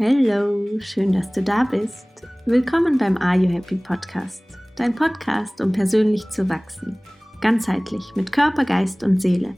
Hallo, schön, dass du da bist. Willkommen beim Are You Happy Podcast, dein Podcast, um persönlich zu wachsen, ganzheitlich mit Körper, Geist und Seele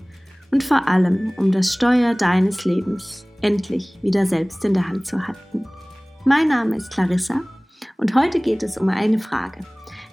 und vor allem, um das Steuer deines Lebens endlich wieder selbst in der Hand zu halten. Mein Name ist Clarissa und heute geht es um eine Frage.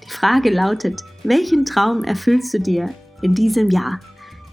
Die Frage lautet, welchen Traum erfüllst du dir in diesem Jahr?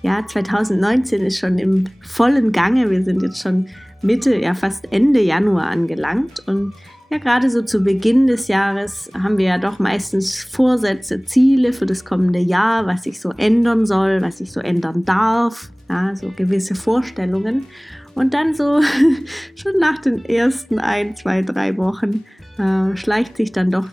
Ja, 2019 ist schon im vollen Gange. Wir sind jetzt schon Mitte, ja fast Ende Januar angelangt. Und ja, gerade so zu Beginn des Jahres haben wir ja doch meistens Vorsätze, Ziele für das kommende Jahr, was sich so ändern soll, was sich so ändern darf. Ja, so gewisse Vorstellungen. Und dann so schon nach den ersten ein, zwei, drei Wochen äh, schleicht sich dann doch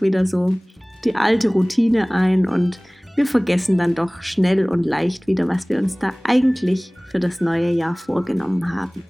wieder so die alte Routine ein und wir vergessen dann doch schnell und leicht wieder, was wir uns da eigentlich für das neue Jahr vorgenommen haben.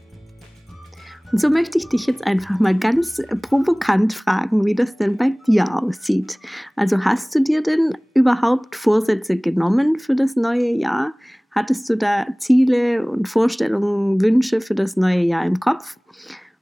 Und so möchte ich dich jetzt einfach mal ganz provokant fragen, wie das denn bei dir aussieht. Also hast du dir denn überhaupt Vorsätze genommen für das neue Jahr? Hattest du da Ziele und Vorstellungen, Wünsche für das neue Jahr im Kopf?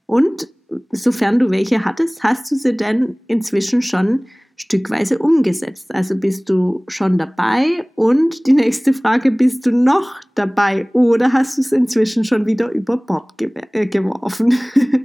Und sofern du welche hattest, hast du sie denn inzwischen schon stückweise umgesetzt. Also bist du schon dabei und die nächste Frage, bist du noch dabei oder hast du es inzwischen schon wieder über Bord ge äh, geworfen?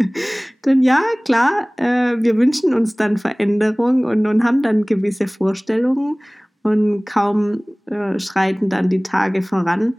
Denn ja, klar, äh, wir wünschen uns dann Veränderung und, und haben dann gewisse Vorstellungen und kaum äh, schreiten dann die Tage voran,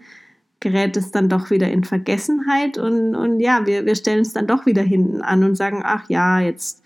gerät es dann doch wieder in Vergessenheit und, und ja, wir, wir stellen es dann doch wieder hinten an und sagen, ach ja, jetzt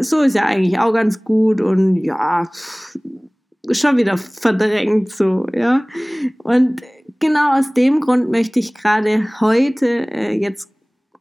so ist ja eigentlich auch ganz gut und ja, schon wieder verdrängt so, ja. Und genau aus dem Grund möchte ich gerade heute, äh, jetzt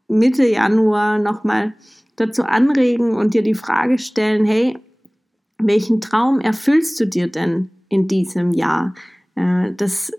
Mitte Januar, nochmal dazu anregen und dir die Frage stellen, hey, welchen Traum erfüllst du dir denn in diesem Jahr? Äh, das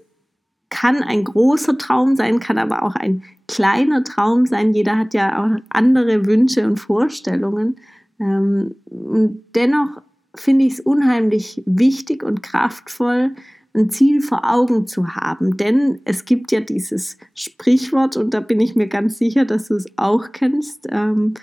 kann ein großer Traum sein, kann aber auch ein kleiner Traum sein. Jeder hat ja auch andere Wünsche und Vorstellungen. Ähm, und dennoch finde ich es unheimlich wichtig und kraftvoll, ein Ziel vor Augen zu haben. Denn es gibt ja dieses Sprichwort, und da bin ich mir ganz sicher, dass du es auch kennst. Ähm,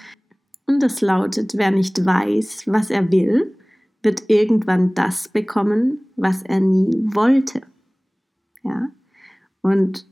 und das lautet, wer nicht weiß, was er will, wird irgendwann das bekommen, was er nie wollte. Ja? Und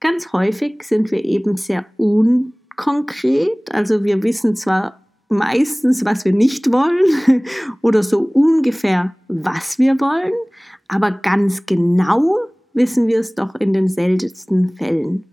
ganz häufig sind wir eben sehr unkonkret. Also wir wissen zwar meistens, was wir nicht wollen oder so ungefähr, was wir wollen, aber ganz genau wissen wir es doch in den seltensten Fällen.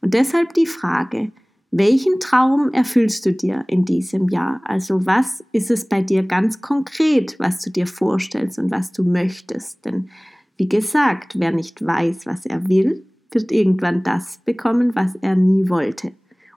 Und deshalb die Frage, welchen Traum erfüllst du dir in diesem Jahr? Also was ist es bei dir ganz konkret, was du dir vorstellst und was du möchtest? Denn wie gesagt, wer nicht weiß, was er will, wird irgendwann das bekommen, was er nie wollte.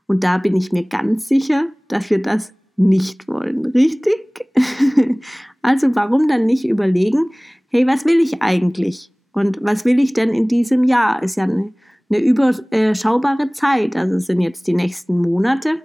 Und da bin ich mir ganz sicher, dass wir das nicht wollen, richtig? also warum dann nicht überlegen, hey, was will ich eigentlich? Und was will ich denn in diesem Jahr? Ist ja eine, eine überschaubare Zeit, also sind jetzt die nächsten Monate.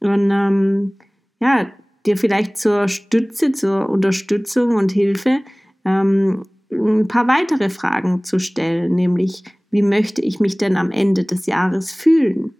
Und ähm, ja, dir vielleicht zur Stütze, zur Unterstützung und Hilfe ähm, ein paar weitere Fragen zu stellen, nämlich wie möchte ich mich denn am Ende des Jahres fühlen?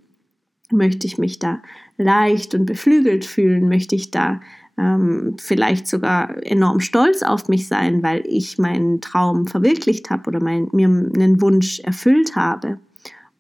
Möchte ich mich da leicht und beflügelt fühlen? Möchte ich da ähm, vielleicht sogar enorm stolz auf mich sein, weil ich meinen Traum verwirklicht habe oder mein, mir einen Wunsch erfüllt habe?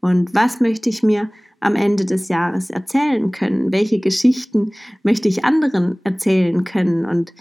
Und was möchte ich mir am Ende des Jahres erzählen können? Welche Geschichten möchte ich anderen erzählen können? Und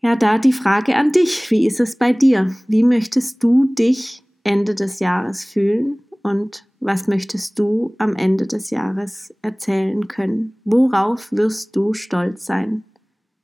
ja, da die Frage an dich, wie ist es bei dir? Wie möchtest du dich Ende des Jahres fühlen? Und was möchtest du am Ende des Jahres erzählen können? Worauf wirst du stolz sein?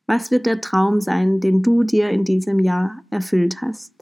Was wird der Traum sein, den du dir in diesem Jahr erfüllt hast?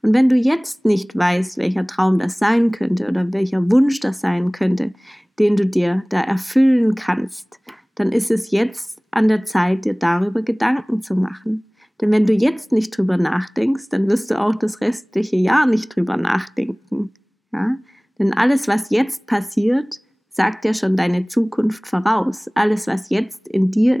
Und wenn du jetzt nicht weißt, welcher Traum das sein könnte oder welcher Wunsch das sein könnte, den du dir da erfüllen kannst, dann ist es jetzt an der Zeit, dir darüber Gedanken zu machen. Denn wenn du jetzt nicht drüber nachdenkst, dann wirst du auch das restliche Jahr nicht drüber nachdenken. Ja? Denn alles, was jetzt passiert, sagt ja schon deine Zukunft voraus. Alles, was jetzt in dir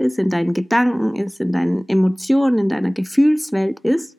ist, in deinen Gedanken ist, in deinen Emotionen, in deiner Gefühlswelt ist,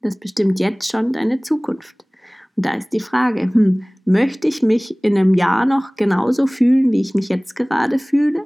das bestimmt jetzt schon deine Zukunft. Und da ist die Frage, hm, möchte ich mich in einem Jahr noch genauso fühlen, wie ich mich jetzt gerade fühle?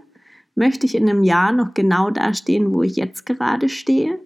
möchte ich in einem Jahr noch genau da stehen, wo ich jetzt gerade stehe?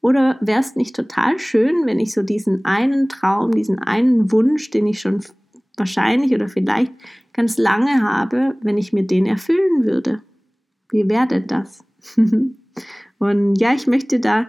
Oder wäre es nicht total schön, wenn ich so diesen einen Traum, diesen einen Wunsch, den ich schon wahrscheinlich oder vielleicht ganz lange habe, wenn ich mir den erfüllen würde? Wie wäre denn das? Und ja, ich möchte da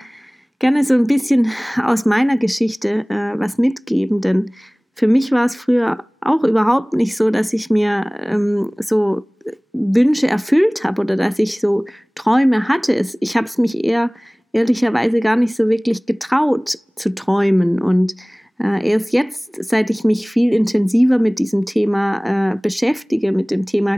gerne so ein bisschen aus meiner Geschichte äh, was mitgeben, denn für mich war es früher auch überhaupt nicht so, dass ich mir ähm, so Wünsche erfüllt habe oder dass ich so Träume hatte. Ich habe es mich eher ehrlicherweise gar nicht so wirklich getraut zu träumen. Und äh, erst jetzt, seit ich mich viel intensiver mit diesem Thema äh, beschäftige, mit dem Thema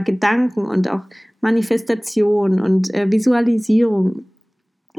Gedanken und auch Manifestation und äh, Visualisierung,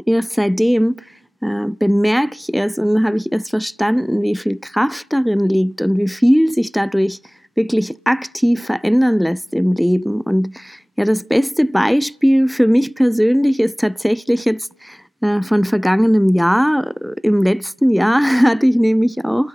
erst seitdem äh, bemerke ich es und habe ich erst verstanden, wie viel Kraft darin liegt und wie viel sich dadurch wirklich aktiv verändern lässt im Leben. Und ja, das beste Beispiel für mich persönlich ist tatsächlich jetzt äh, von vergangenem Jahr. Im letzten Jahr hatte ich nämlich auch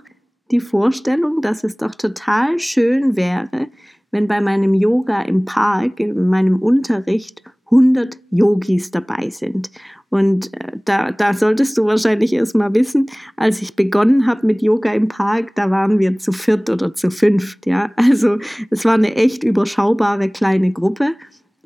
die Vorstellung, dass es doch total schön wäre, wenn bei meinem Yoga im Park, in meinem Unterricht, 100 Yogis dabei sind. Und äh, da, da solltest du wahrscheinlich erst mal wissen, als ich begonnen habe mit Yoga im Park, da waren wir zu viert oder zu fünft. Ja? Also es war eine echt überschaubare kleine Gruppe.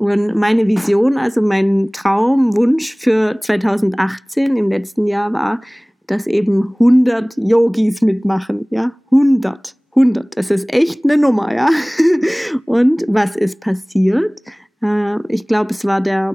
Und meine Vision, also mein Traumwunsch für 2018 im letzten Jahr war, dass eben 100 Yogis mitmachen. Ja, 100. 100. Das ist echt eine Nummer, ja. Und was ist passiert? Äh, ich glaube, es war der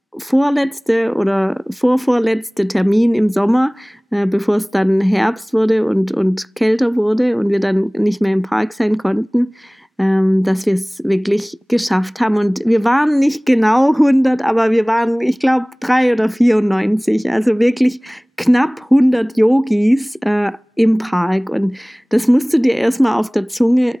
vorletzte oder vorvorletzte Termin im Sommer, äh, bevor es dann Herbst wurde und, und kälter wurde und wir dann nicht mehr im Park sein konnten, dass wir es wirklich geschafft haben. Und wir waren nicht genau 100, aber wir waren, ich glaube, drei oder 94, also wirklich knapp 100 Yogis äh, im Park. Und das musst du dir erstmal auf der Zunge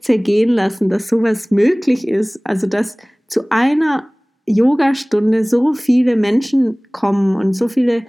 zergehen lassen, dass sowas möglich ist. Also, dass zu einer Yogastunde so viele Menschen kommen und so viele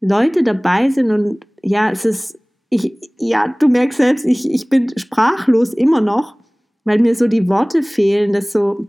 Leute dabei sind und ja, es ist, ich, ja, du merkst selbst, ich, ich bin sprachlos immer noch, weil mir so die Worte fehlen, das so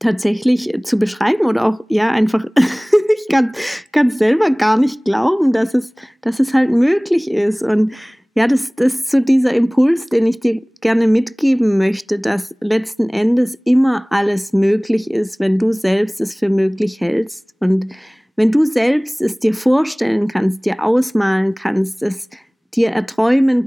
tatsächlich zu beschreiben oder auch, ja, einfach, ich kann es selber gar nicht glauben, dass es, dass es halt möglich ist und ja, das, das ist so dieser Impuls, den ich dir gerne mitgeben möchte, dass letzten Endes immer alles möglich ist, wenn du selbst es für möglich hältst. Und wenn du selbst es dir vorstellen kannst, dir ausmalen kannst, es dir erträumen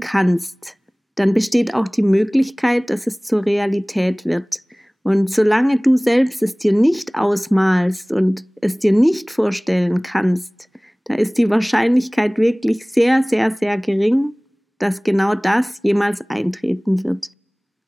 kannst, dann besteht auch die Möglichkeit, dass es zur Realität wird. Und solange du selbst es dir nicht ausmalst und es dir nicht vorstellen kannst, da ist die Wahrscheinlichkeit wirklich sehr, sehr, sehr gering, dass genau das jemals eintreten wird.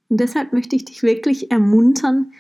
Und deshalb möchte ich dich wirklich ermuntern,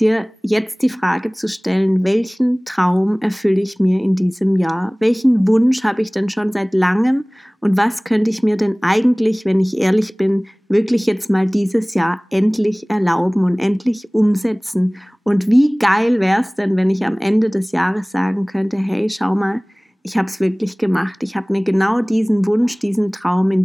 dir jetzt die Frage zu stellen, welchen Traum erfülle ich mir in diesem Jahr? Welchen Wunsch habe ich denn schon seit langem? Und was könnte ich mir denn eigentlich, wenn ich ehrlich bin, wirklich jetzt mal dieses Jahr endlich erlauben und endlich umsetzen? Und wie geil wäre es denn, wenn ich am Ende des Jahres sagen könnte, hey, schau mal, ich habe es wirklich gemacht. Ich habe mir genau diesen Wunsch, diesen Traum in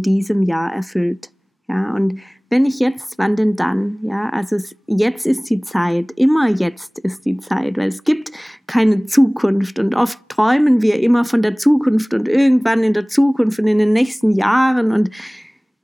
diesem Jahr erfüllt. Ja, und wenn nicht jetzt, wann denn dann? Ja, also es, jetzt ist die Zeit, immer jetzt ist die Zeit, weil es gibt keine Zukunft und oft träumen wir immer von der Zukunft und irgendwann in der Zukunft und in den nächsten Jahren und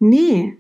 nee,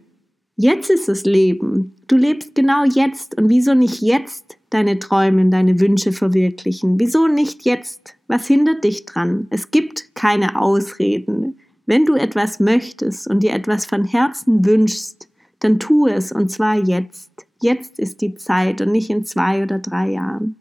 jetzt ist das Leben. Du lebst genau jetzt und wieso nicht jetzt deine Träume, deine Wünsche verwirklichen? Wieso nicht jetzt? Was hindert dich dran? Es gibt keine Ausreden. Wenn du etwas möchtest und dir etwas von Herzen wünschst, dann tu es und zwar jetzt. Jetzt ist die Zeit und nicht in zwei oder drei Jahren.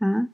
Ja?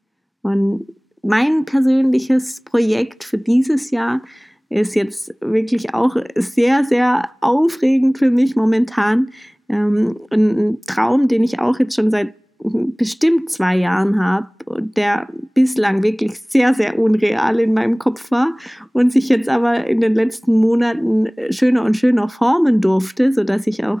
Und mein persönliches Projekt für dieses Jahr ist jetzt wirklich auch sehr, sehr aufregend für mich momentan. Ähm, ein Traum, den ich auch jetzt schon seit bestimmt zwei Jahren habe, der bislang wirklich sehr, sehr unreal in meinem Kopf war und sich jetzt aber in den letzten Monaten schöner und schöner formen durfte, sodass ich auch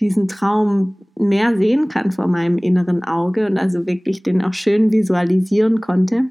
diesen Traum mehr sehen kann vor meinem inneren Auge und also wirklich den auch schön visualisieren konnte.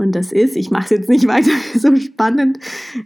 Und das ist, ich mache es jetzt nicht weiter so spannend,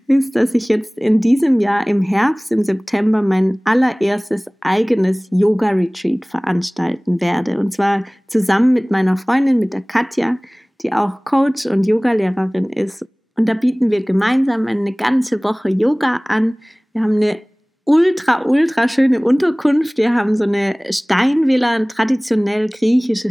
ist, dass ich jetzt in diesem Jahr im Herbst, im September mein allererstes eigenes Yoga-Retreat veranstalten werde. Und zwar zusammen mit meiner Freundin, mit der Katja. die auch Coach und Yogalehrerin ist. Und da bieten wir gemeinsam eine ganze Woche Yoga an. Wir haben eine ultra, ultra schöne Unterkunft. Wir haben so eine Steinvilla, eine traditionell griechische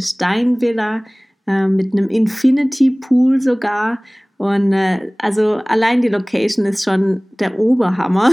Steinvilla äh, mit einem Infinity Pool sogar. Und äh, also allein die Location ist schon der Oberhammer.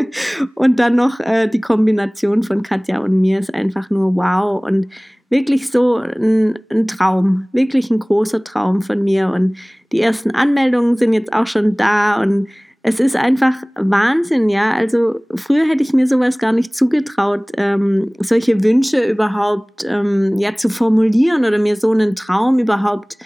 und dann noch äh, die Kombination von Katja und mir ist einfach nur wow. Und wirklich so ein, ein, Traum, wirklich ein großer Traum von mir. Und die ersten Anmeldungen sind jetzt auch schon da und es ist einfach Wahnsinn, ja. Also früher hätte ich mir sowas gar nicht zugetraut, ähm, solche Wünsche überhaupt ähm, ja zu formulieren oder mir so einen Traum überhaupt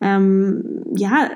ähm, ja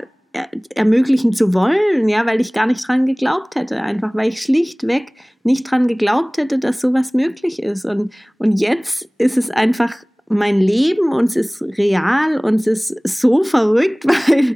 ermöglichen zu wollen, ja, weil ich gar nicht dran geglaubt hätte, einfach weil ich schlichtweg nicht dran geglaubt hätte, dass sowas möglich ist. Und, und jetzt ist es einfach mein Leben und es ist real und es ist so verrückt, weil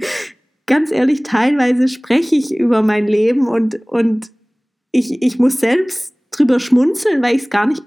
ganz ehrlich, teilweise spreche ich über mein Leben und, und ich, ich muss selbst drüber schmunzeln, weil ich es gar nicht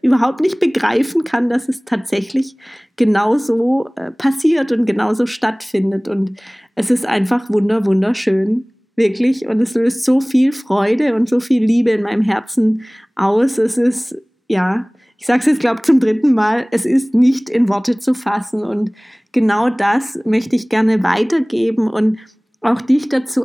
überhaupt nicht begreifen kann, dass es tatsächlich genauso äh, passiert und genauso stattfindet. Und es ist einfach wunder, wunderschön, wirklich. Und es löst so viel Freude und so viel Liebe in meinem Herzen aus. Es ist, ja, ich sage es jetzt, glaube zum dritten Mal, es ist nicht in Worte zu fassen. Und genau das möchte ich gerne weitergeben und auch dich dazu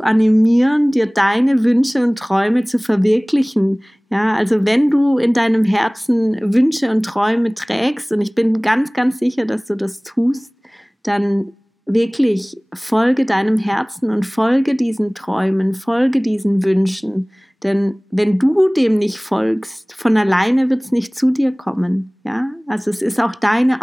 animieren, dir deine Wünsche und Träume zu verwirklichen. Ja, also wenn du in deinem Herzen Wünsche und Träume trägst, und ich bin ganz, ganz sicher, dass du das tust, dann wirklich folge deinem Herzen und folge diesen Träumen, folge diesen Wünschen. Denn wenn du dem nicht folgst, von alleine wird es nicht zu dir kommen. Ja, also es ist auch deine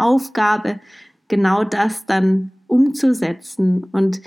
Aufgabe, genau das dann umzusetzen. Und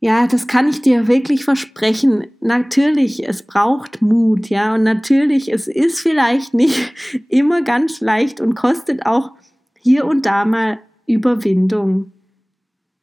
ja, das kann ich dir wirklich versprechen. Natürlich, es braucht Mut, ja, und natürlich, es ist vielleicht nicht immer ganz leicht und kostet auch hier und da mal Überwindung.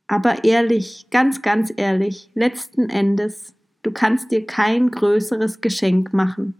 Aber ehrlich, ganz, ganz ehrlich, letzten Endes Du kannst dir kein größeres Geschenk machen.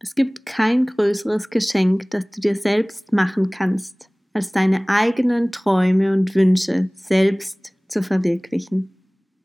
Es gibt kein größeres Geschenk, das du dir selbst machen kannst, als deine eigenen Träume und Wünsche selbst zu verwirklichen.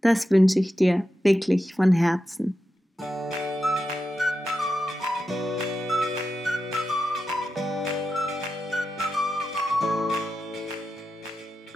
Das wünsche ich dir wirklich von Herzen.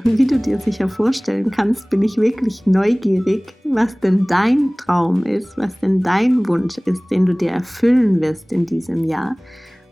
Wie du dir sicher vorstellen kannst, bin ich wirklich neugierig, was denn dein Traum ist, was denn dein Wunsch ist, den du dir erfüllen wirst in diesem Jahr.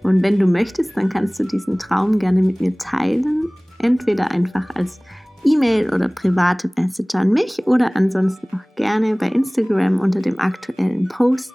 Und wenn du möchtest, dann kannst du diesen Traum gerne mit mir teilen. Entweder einfach als E-Mail oder private Message an mich oder ansonsten auch gerne bei Instagram unter dem aktuellen Post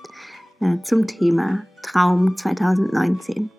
äh, zum Thema Traum 2019.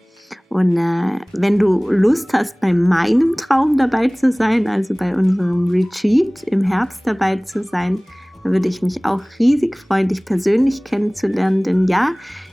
Und äh, wenn du Lust hast, bei meinem Traum dabei zu sein, also bei unserem Retreat im Herbst dabei zu sein, dann würde ich mich auch riesig freuen, dich persönlich kennenzulernen. Denn ja,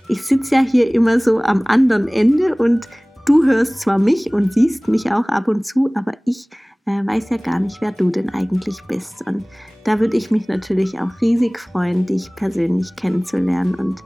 ich sitze ja hier immer so am anderen Ende und du hörst zwar mich und siehst mich auch ab und zu, aber ich äh, weiß ja gar nicht, wer du denn eigentlich bist. Und da würde ich mich natürlich auch riesig freuen, dich persönlich kennenzulernen und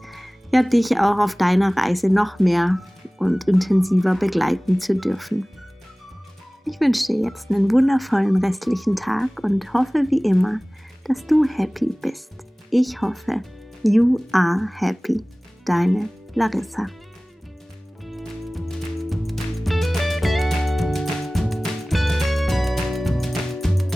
ja, dich auch auf deiner Reise noch mehr und intensiver begleiten zu dürfen. Ich wünsche dir jetzt einen wundervollen restlichen Tag und hoffe wie immer, dass du happy bist. Ich hoffe, you are happy. Deine Larissa.